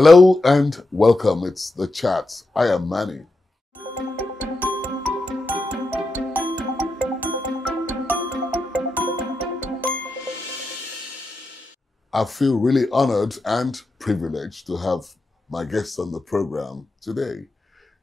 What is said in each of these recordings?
Hello and welcome. It's the chat. I am Manny. I feel really honored and privileged to have my guest on the program today.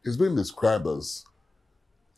He's been described as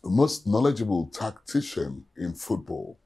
the most knowledgeable tactician in football.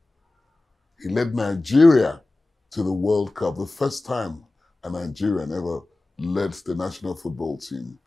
He led Nigeria to the World Cup, the first time a Nigerian ever led the national football team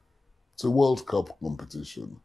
to World Cup competition.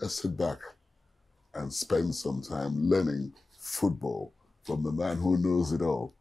Let's sit back and spend some time learning football from the man who knows it all.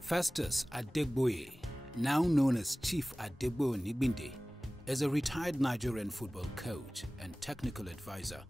Festus Adegboye, now known as Chief Adegboye Onigbinde, is a retired Nigerian football coach and technical advisor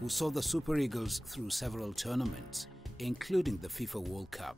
who saw the Super Eagles through several tournaments, including the FIFA World Cup.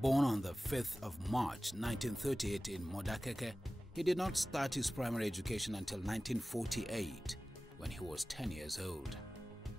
Born on the 5th of March 1938 in Modakeke, he did not start his primary education until 1948 when he was 10 years old.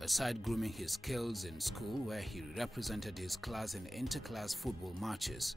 Aside grooming his skills in school where he represented his class in inter-class football matches,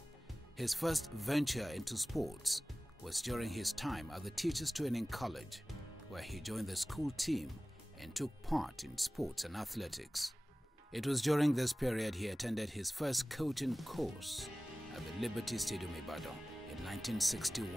his first venture into sports was during his time at the Teachers Training College, where he joined the school team and took part in sports and athletics. It was during this period he attended his first coaching course at the Liberty Stadium Ibadan in 1961.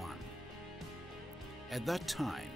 At that time,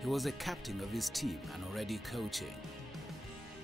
he was a captain of his team and already coaching.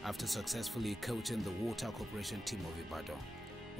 After successfully coaching the Water Corporation team of Ibadan,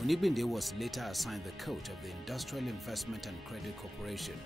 Onigbinde was later assigned the coach of the Industrial Investment and Credit Corporation,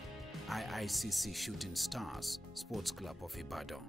IICC Shooting Stars Sports Club of Ibadan.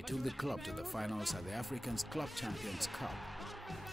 He took the club to the finals at the Africans Club Champions Cup.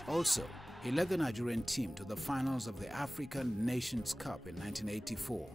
Also, he led the Nigerian team to the finals of the African Nations Cup in 1984.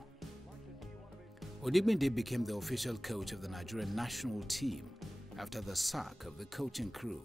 Onigbinde became the official coach of the Nigerian national team after the sack of the coaching crew,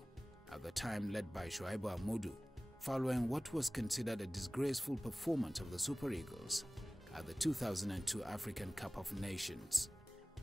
at the time led by Shuaibu Amodu, following what was considered a disgraceful performance of the Super Eagles at the 2002 African Cup of Nations.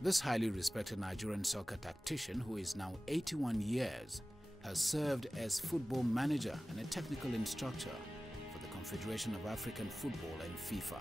This highly respected Nigerian soccer tactician, who is now 81 years, has served as football manager and a technical instructor for the Confederation of African Football and FIFA.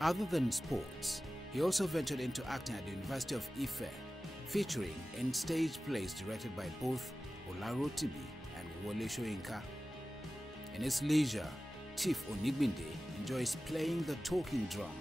Other than sports, he also ventured into acting at the University of Ife, featuring in stage plays directed by both Ola Rotimi and Wole Soyinka. In his leisure, Chief Onigbinde enjoys playing the talking drum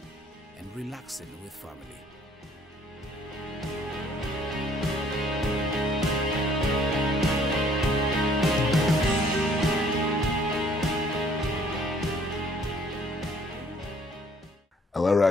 and relaxing with family.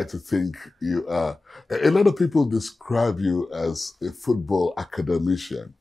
Right to think you are? A lot of people describe you as a football academician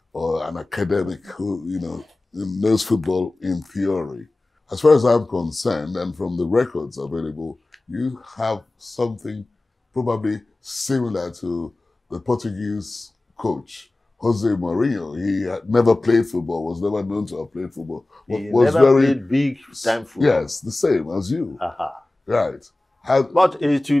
or an academic who, you know, knows football in theory. As far as I'm concerned, and from the records available, you have something probably similar to the Portuguese coach, Jose Mourinho. He had never played football, was never known to have played football. He was never very, played big time football. yes, the same as you. Aha. Right. How, But it will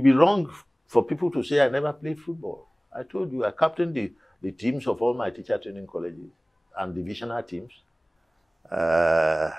be wrong for people to say I never played football. I told you I captained the, the teams of all my teacher training colleges and divisional teams. Uh,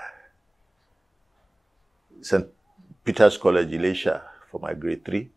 St. Peter's College, Elisha, for my grade three.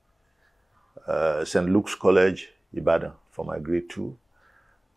Uh, St. Luke's College, Ibadan, for my grade two.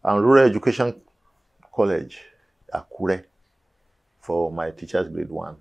And Rural Education College, Akure, for my teacher's grade one.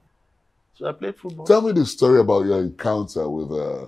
So I played football. Tell me the story about your encounter with uh,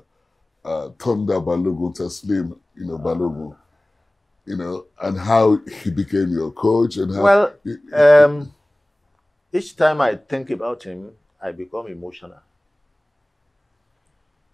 uh, Thunder Balogun, Teslim, you know, Balogun, you know, and how he became your coach and how. Well, um, each time I think about him, I become emotional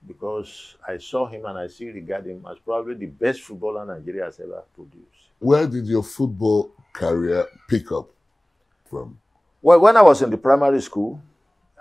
because I saw him and I still regard him as probably the best footballer Nigeria has ever produced. where did your football career pick up from? Well, when I was in the primary school,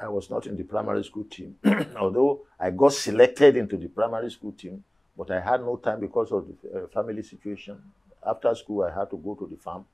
I was not in the primary school team, although I got selected into the primary school team, but I had no time because of the uh, family situation. After school, I had to go to the farm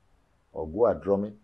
or go at drumming.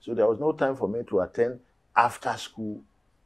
So there was no time for me to attend after school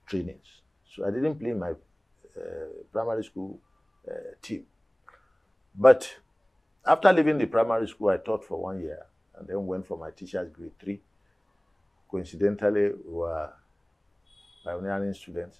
trainings. So I didn't play my uh, primary school uh, team. But after leaving the primary school, I taught for one year and then went for my teacher's grade three coincidentally we were pioneering students.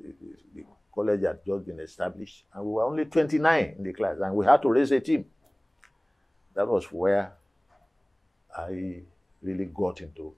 The, the, the college had just been established, and we were only 29 in the class, and we had to raise a team. That was where I really got into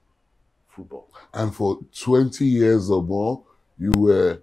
football. And for 20 years or more, you were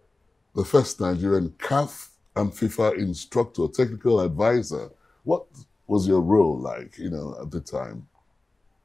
the first Nigerian CAF and FIFA instructor, technical advisor. What was your role like, you know, at the time?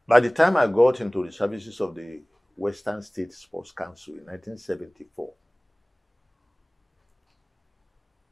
By the time I got into the services of the Western State Sports Council in 1974,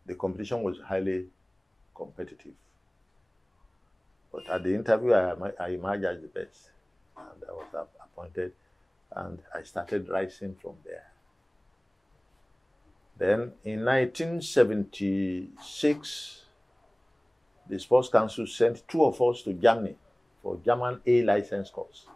the competition was highly competitive. But at the interview, I, I emerged as the best, and I was appointed, and I started rising from there. Then in 1976, the Sports Council sent two of us to Germany for German A license course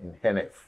in Hennef.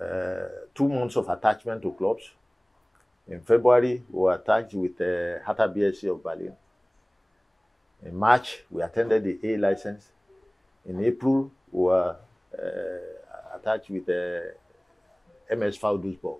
Uh, two months of attachment to clubs. In February, we were attached with uh, Hertha BSC of Berlin. In March, we attended the A license. In April, we were uh, attached with uh, MSV Duisburg.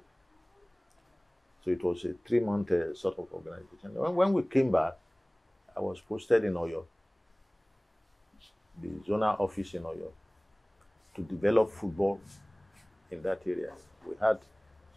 So it was a three-month uh, sort of organization. When, when we came back, I was posted in Oyo, the zonal office in Oyo, to develop football in that area. We had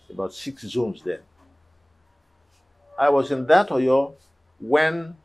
about six zones then. I was in that Oyo when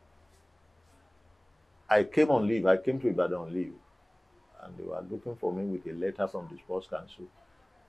I came on leave. I came to Ibadan on leave. And they were looking for me with a letter from the Sports Council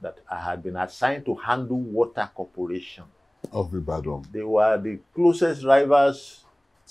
that I had been assigned to handle Water Corporation. Of Ibadan. They were the closest rivals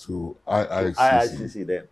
to IICC. to IICC then.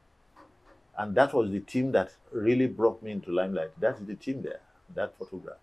And that was the team that really brought me into limelight. That's the team there, that photograph.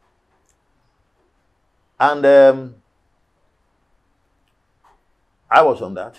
And um, I was on that.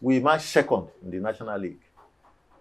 We matched second in the National League,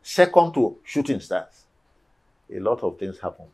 second to Shooting Stars. A lot of things happened.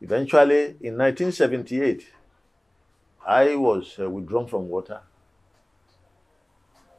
Eventually, in 1978, I was uh, withdrawn from water.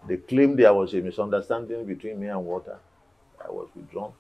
They claimed there was a misunderstanding between me and water. I was withdrawn.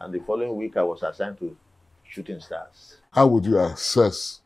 And the following week, I was assigned to Shooting Stars. How would you assess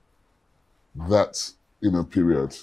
that in a period?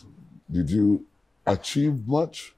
Did you achieve much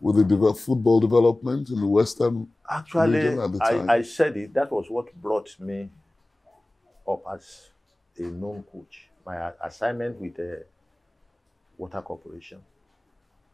with the de football development in the Western Actually, region at the time? I, I said it. That was what brought me up as a known coach. My assignment with the Water Corporation.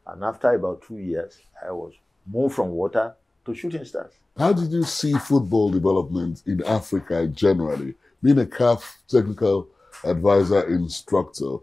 And after about two years, I was moved from water to shooting stars. How did you see football development in Africa generally? Being a CAF technical advisor instructor,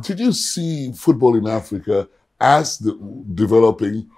did you see football in Africa as the, developing?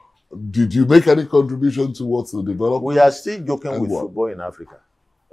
Did you make any contribution towards the development? We are still joking with what? football in Africa,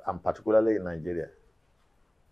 and particularly in Nigeria.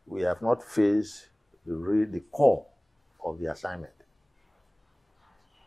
We have not faced the, real, the core of the assignment.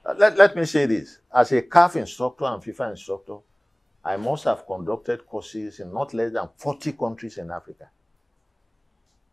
Uh, Let, let me say this. As a CAF instructor and FIFA instructor, I must have conducted courses in not less than 40 countries in Africa.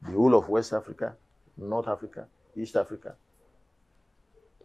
The whole of West Africa, North Africa, East Africa.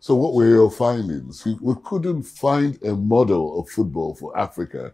So what were your findings? We, we couldn't find a model of football for Africa.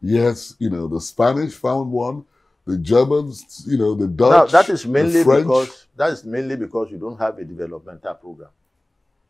Yes, you know, the Spanish found one, the Germans, you know, the Dutch. Now, that is mainly the French. because that is mainly because you don't have a developmental program.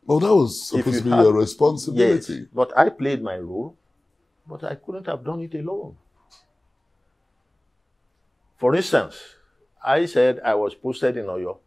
well, that was supposed to be have- your responsibility. Yes, but I played my role, but I couldn't have done it alone. For instance, I said I was posted in Oyo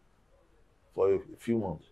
for a few months.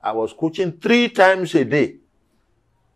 I was coaching three times a day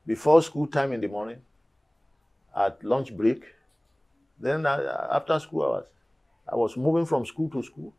before school time in the morning, at lunch break, then after school hours. I was moving from school to school.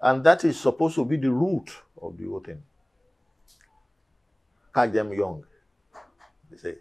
And that is supposed to be the root of the whole thing. Catch them young, they say.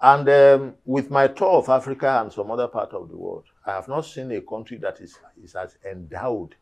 And um, with my tour of Africa and some other part of the world, I have not seen a country that is, is as endowed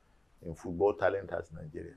in football talent as Nigeria.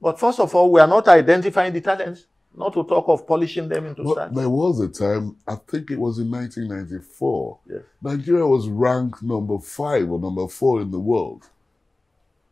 But first of all, we are not identifying the talents, not to talk of polishing them into stars. there was a time, I think it was in 1994, Yes. Nigeria was ranked number five or number four in the world.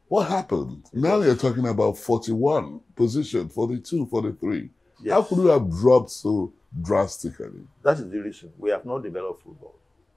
What happened? Now you're talking about 41 position, 42, 43. How could you have dropped so drastically? That is the reason we have not developed football.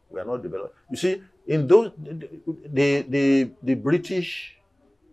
We are not developed. You see, in those the the, the, British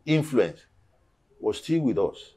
influence was still with us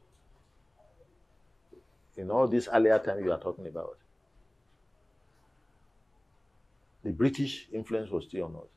in all this earlier time you are talking about. The British influence was still on us,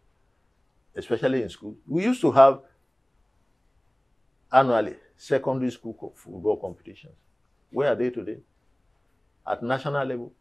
especially in school. We used to have annually secondary school football competitions. Where are they today? At national level.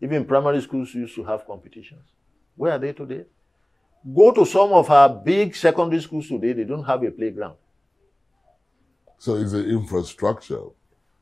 Even primary schools used to have competitions. Where are they today? Go to some of our big secondary schools today, they don't have a playground. So it's it infrastructure?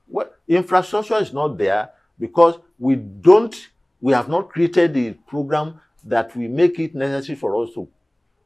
Well, infrastructure is not there because we don't, we have not created the program that will make it necessary for us to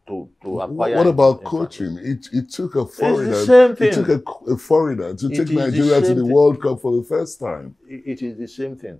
to, to acquire. What about coaching? It, it took a foreigner. It's the same thing. It took a, a foreigner to It take is the Nigeria to the thing. World Cup for the first time. It- it is the same thing.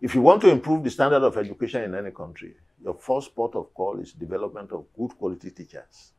If you want to improve the standard of education in any country, your first port of call is development of good quality teachers.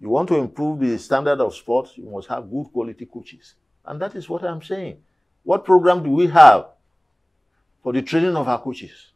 You want to improve the standard of sports, you must have good quality coaches. And that is what I'm saying. What program do we have for the training of our coaches?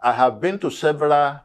I have been to several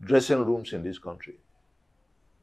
dressing rooms in this country,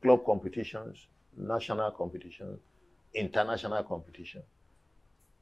club competitions, national competitions, international competition.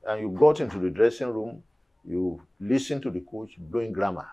And you got into the dressing room, you listen to the coach blowing grammar.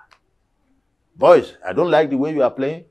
Boys, I don't like the way you are playing.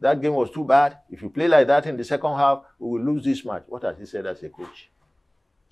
That game was too bad. If you play like that in the second half, we will lose this match. What has he said as a coach?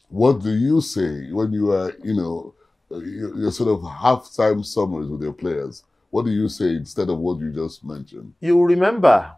What do you say when you are, you know, you- you're sort of halftime summaries with your players? What do you say instead of what you just mentioned? You remember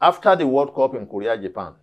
after the World Cup in Korea, Japan,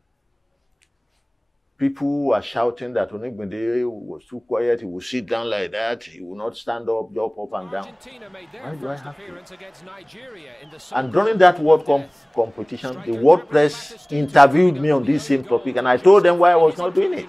people were shouting that Onigbinde was too quiet. He would sit down like that. He would not stand up, jump up and down. Made Why their do I first have to? appearance against Nigeria in the And during that World Cup competition, the World Press interviewed me on this same topic, and I told them why I was not doing it.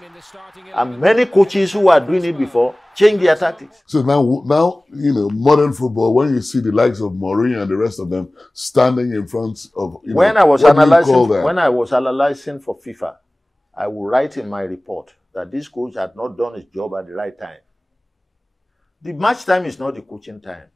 And many coaches who were doing it before changed their tactics. So now, now you know, modern football. When you see the likes of Mourinho and the rest of them standing in front of, you when know, I was what you analyzing, call that? when I was analyzing for FIFA, I will write in my report that this coach had not done his job at the right time. The match time is not the coaching time.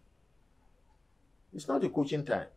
It's not the coaching time.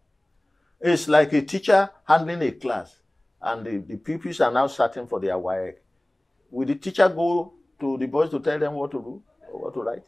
It's like a teacher handling a class, and the, the pupils are now starting for their work. Will the teacher go to the boys to tell them what to do or what to write?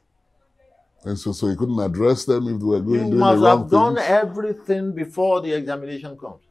and so, so you couldn't address them if they were going You doing must the wrong have done things? everything before the examination comes.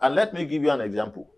And let me give you an example.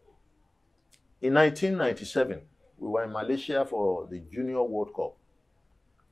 In 1997, we were in Malaysia for the Junior World Cup.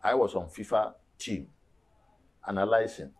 I was on FIFA team analyzing.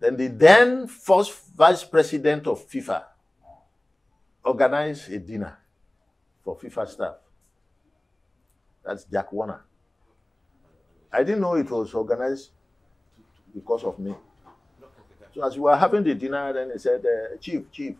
Then the then first vice president of FIFA organized a dinner for FIFA staff. That's Jack Warner. I didn't know it was organized because of me. So as we were having the dinner, then he said, uh, Chief, Chief,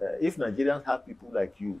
uh, if Nigerians have people like you,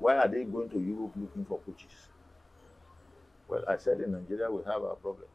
why are they going to Europe looking for coaches? Well, I said in Nigeria we have our problems.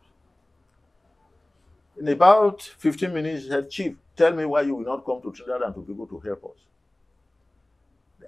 In about 15 minutes, he said, Chief, tell me why you will not come to Trinidad and Tobago to help us.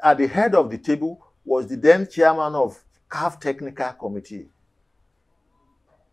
At the head of the table was the then chairman of CAF Technical Committee.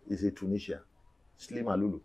Is a Tunisia, Slim Aloulou.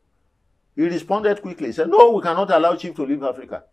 He responded quickly. He said, No, we cannot allow Chief to leave Africa.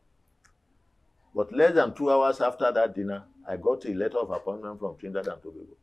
But less than two hours after that dinner, I got a letter of appointment from Trinidad and Tobago.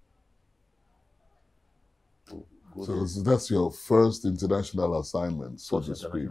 To So, so that's your first international assignment, so to speak.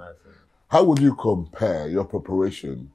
How would you compare your preparation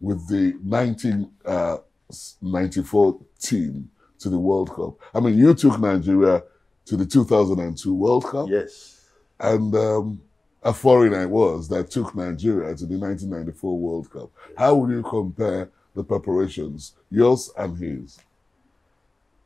with the 1994 team to the World Cup? I mean, you took Nigeria to the 2002 World Cup, Yes. and um, a foreigner it was that took Nigeria to the 1994 World Cup. How would you compare the preparations, yours and his?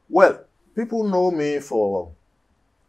Well, people know me for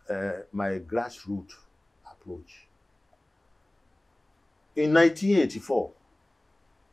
uh, my grassroots approach. In 1984,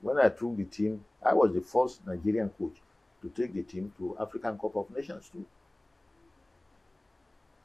when I took the team, I was the first Nigerian coach to take the team to African Cup of Nations too.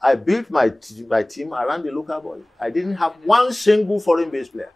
I built my, my team around the local boys. I didn't have one single foreign-based player.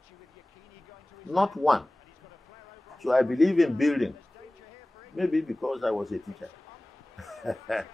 Not one. So I believe in building. Maybe because I was a teacher.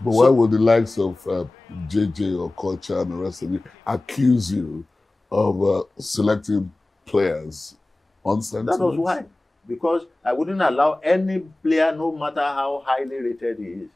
But why would the likes of uh, JJ or Kocha and the rest of you accuse you of uh, selecting players on That sentiment? was why. Because I wouldn't allow any player, no matter how highly rated he is,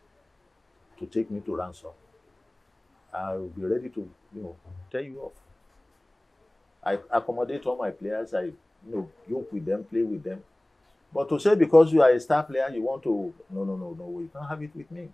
to take me to ransom. I will be ready to, you know, tell you off. I accommodate all my players. I, you know, yoke with them, play with them. But to say because you are a star player, you want to, no, no, no, no, you can't have it with me.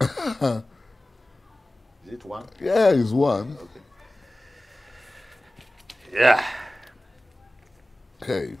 Is it one? Yeah, it's one. Okay. Yeah. Okay.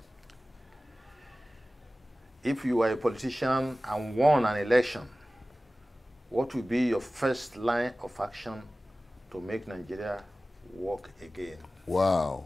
If you are a politician and won an election, what will be your first line of action to make Nigeria work again? Wow.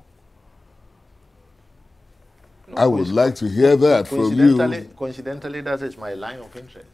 I would like to hear that from you. coincidentally, that is my line of interest.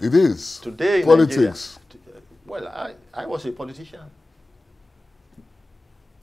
It is. Today, Politics. Nigeria, well, I, I was a politician.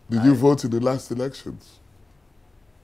Did you vote in the last elections?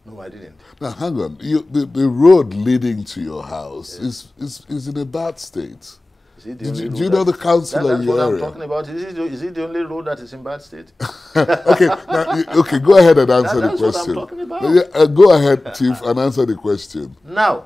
No, I didn't. Now, hang on. You, the, the road leading to your house is, is, is in a bad state. Is it the Did only road do you know the that- council that- in That's your what I'm area? talking about. Is it, the- is it the only road that is in bad state? okay, now, you- okay, go ahead and answer the that's what I'm question. talking about. Uh, go ahead, Chief, and answer the question. Now,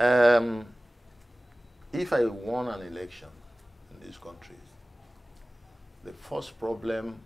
um, if I won an election in this country, the first problem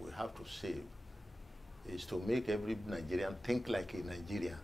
we have to save is to make every Nigerian think like a Nigerian.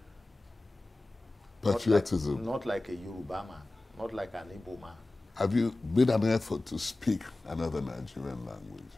not like- Patriotism. Not like, a Yoruba man, not like an Igbo man. Have you made an effort to speak another Nigerian language?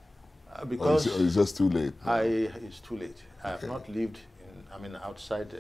Uh, Or because is, it, or is just too late? I, it's too late. I have not lived in, I mean, outside uh,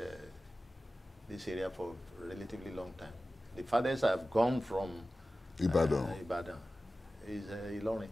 this area for a relatively long time. The farthest I've gone from Ibadan. Uh, Ibadan is uh, Ilorin.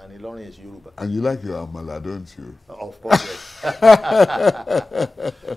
And Ilorin is Yoruba. and you like your Amala, don't you? Of course, yes.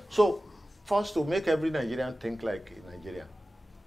so, first to make every Nigerian think like a Nigerian,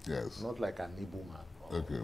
Yes. not like an Igbo man. Okay.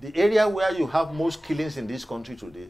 The area where you have most killings in this country today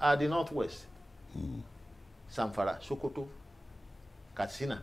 are the northwest. Samfara, Sokoto, Katsina.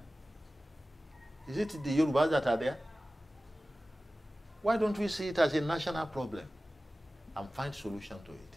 Is it the Yorubas that are there? Why don't we see it as a national problem and find solution to it?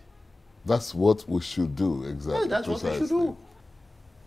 That's what we should do, exactly. Yes, that's what we should precisely. do.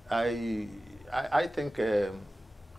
I, I, I think um,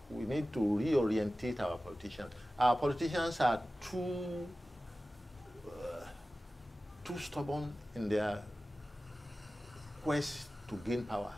we need to reorientate our politicians. Our politicians are too, uh, too stubborn in their quest to gain power.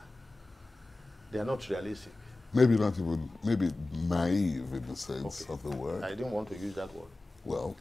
They are not realistic. Maybe not even, maybe naive in the sense Okay. of the word. I didn't want to use that word. well,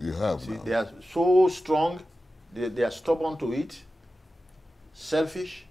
you have See, now. they are so strong, they, they are stubborn to it, selfish,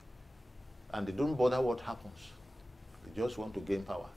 and they don't bother what happens. They just want to gain power.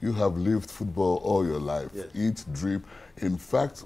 You have lived football all your life. Yes. Eat, dream. In fact,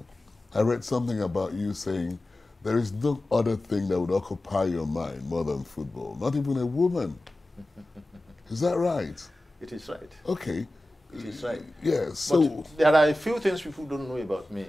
I read something about you saying there is no other thing that would occupy your mind more than football. Not even a woman. is that right? It is right. Okay. It is right. Yes. So there are a few things people don't know about me.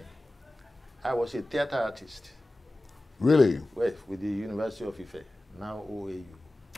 I was a theater artist really, well, with the University of Ife, now OAU.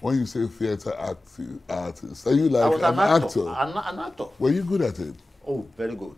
When you say theater acti- artist, are you like I was an, an actor. An, an actor. Were you good at it? Oh, very good.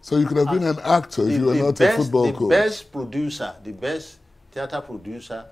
So you could have been an actor if you were not best, a football the coach. best producer, the best theater producer,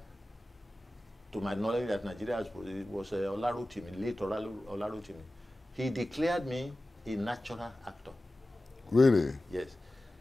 to my knowledge, that Nigeria has produced was uh, Ola Rotimi, late Olaru- Ola Rotimi. He declared me a natural actor. Really? Yes.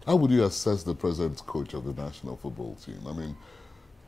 How would you assess the present coach of the national football team? I mean,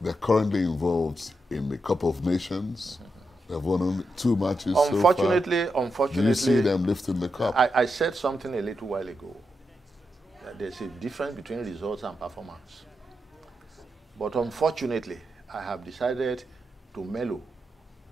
they're currently involved in the Cup of Nations. They've won two matches Unfortunately, so far. Do unfortunately, you see them lifting the cup? I, I said something a little while ago. That there's a difference between results and performance. But unfortunately, I have decided to mellow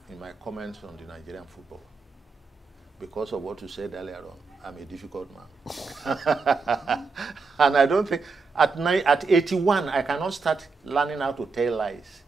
in my comments on the Nigerian football because of what you said earlier on. I'm a difficult man. and I don't think, at, at 81, I cannot start learning how to tell lies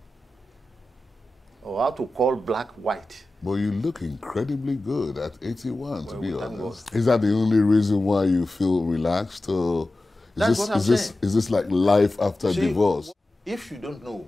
or how to call black white. But you look incredibly good at 81, to Well, be we thank honest. Is that the only reason why you feel relaxed? Or is, That's this, is, this, is this like life after See, divorce? If you don't know,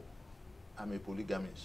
I'm a polygamist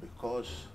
because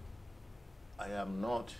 I am not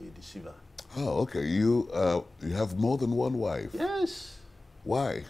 a deceiver. Oh, okay. You, uh, you have more than one wife. Yes. Why?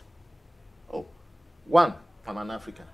Oh, One, I'm an African.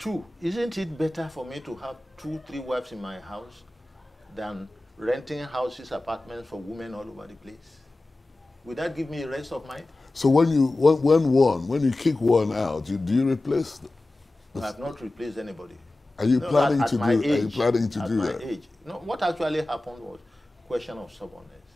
Two, isn't it better for me to have two, three wives in my house than renting houses, apartments for women all over the place? Would that give me a rest of mind? So when you when, when one when you kick one out, you, do you replace? The, I have not replaced anybody. are you No, planning at- to do? my are you planning to at do my that? Age. No, what actually happened was question of stubbornness.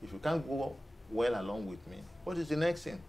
If you can't go well along with me, what is the next thing?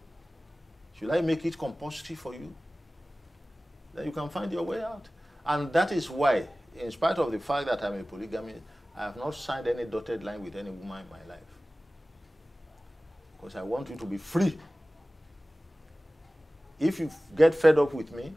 Should I make it compulsory for you? Then you can find your way out. And that is why, in spite of the fact that I'm a polygamist, I have not signed any dotted line with any woman in my life. Because I want you to be free. If you get fed up with me,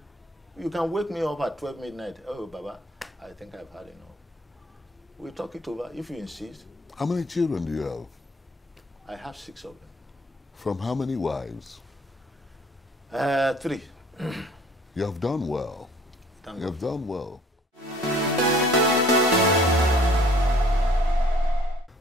you can wake me up at 12 midnight. Oh, Baba, I think I've had enough. We'll talk it over if you insist. How many children do you have? I have six of them. From how many wives? Uh, three. You have done well. Thank You have done well.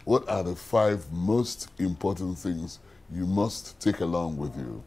What are the five most important things you must take along with you?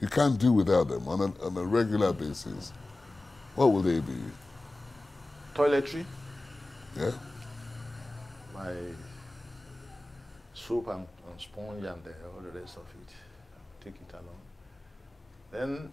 You can't do without them on a, on a regular basis. What will they be? Toiletry, Yeah? my soup and, and sponge and the, all the rest of it. Take it along. Then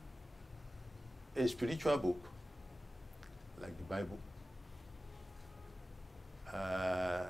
a spiritual book, like the Bible. Uh,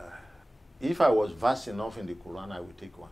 if I was vast enough in the Quran, I would take one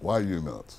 Why you not?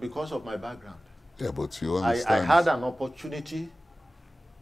because of my background. Yeah, but you I, understand. I had an opportunity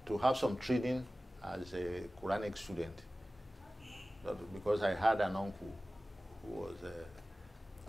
to have some training as a Quranic student because I had an uncle who was. Uh,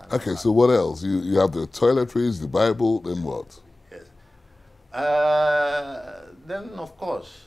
an- Okay, so what else? You, you have the toiletries, the Bible, then what? Uh, then, of course,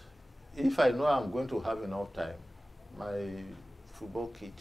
if I know I'm going to have enough time, my football kit,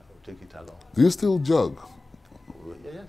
I will take it along. Do you still jog? Yes.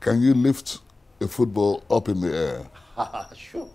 Can you lift a football up in the air? sure,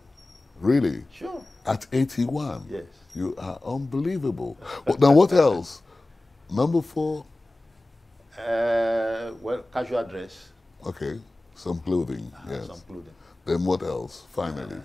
Really? sure. At 81? Yes. You are unbelievable. Well, now, what else? Number four? Uh, well, casual dress, Okay, some clothing. uh, Yes. some clothing. Then what else? Finally.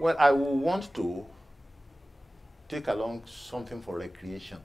Well, I will want to take along something for recreation.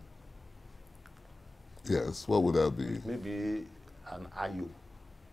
Yes, what would that be? Maybe an ayo,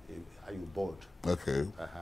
a ayo board. Okay. Uh-huh.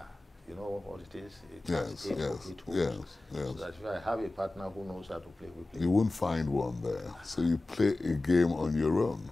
You know what it is? It has Yes, eight- yes, eight holes. yes, So yes. that if I have a partner who knows how to play, we play. You won't find one there. So you play a game on your own.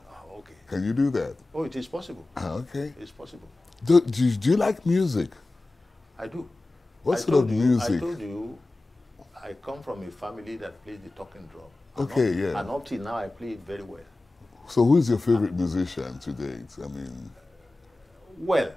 Can you do that? Oh, it is possible. Ah, Okay. It's possible. Do, do, do you like music? I do. What I sort of told you- music? I told you, I come from a family that plays the talking drum. And Okay, up- yeah. And up till now, I play it very well. So who is your favorite musician to date? I mean, Well,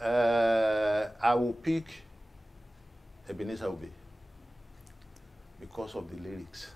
uh, I will pick Ebenezer Obey because of the lyrics.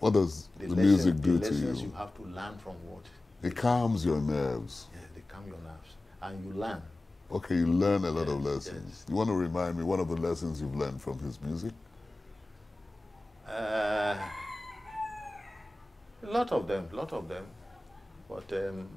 what does the, lesson- music do the to lessons you? you have to learn from what? It calms your nerves. Yeah, they calm your nerves. And you learn. Okay, you learn a lot of lessons. yes. You want to remind me one of the lessons you've learned from his music? Uh, a lot of them, a lot of them. But um,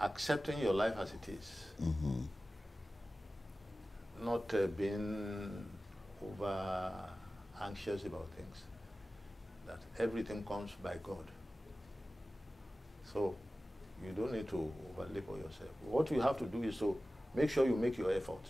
accepting your life as it is, hmm not uh, being over anxious about things. That everything comes by God. So you don't need to overlabor yourself. What you have to do is to make sure you make your effort.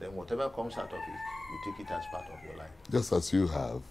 Then whatever comes out of it, you take it as part of your life. Just as you have.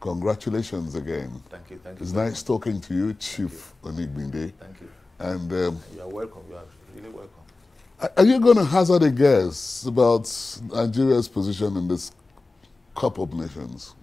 Congratulations again. Thank you, thank you. It's nice talking to you, Chief Onigbinde. much. Thank you. And um, You are welcome. You are really welcome. are- are you going to hazard a guess about Nigeria's position in this Cup of Nations?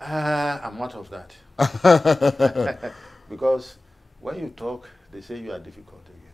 Uh, I'm out of that. because when you talk, they say you are difficult again.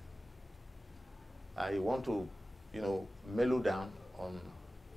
I want to, you know, mellow down on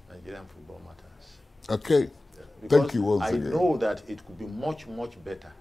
Nigerian football matters. Okay. Yeah, Thank you once I again. know that it could be much, much better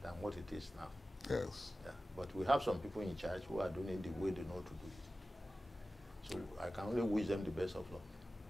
than what it is now. Yes. Yeah. But we have some people in charge who are doing it the way they know to do it. So I can only wish them the best of luck.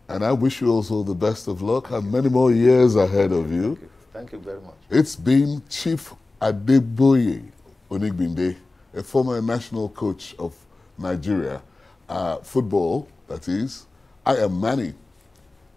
And I wish you also the best of luck and many more years ahead of you. Thank you, Thank you very much. It's been Chief Adeboye Onigbinde, a former national coach of Nigeria, uh, football, that is. I am Manny.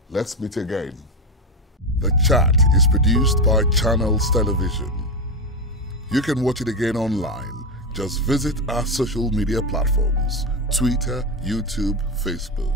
Let's meet again. The chat is produced by Channels Television. You can watch it again online. Just visit our social media platforms Twitter, YouTube, Facebook.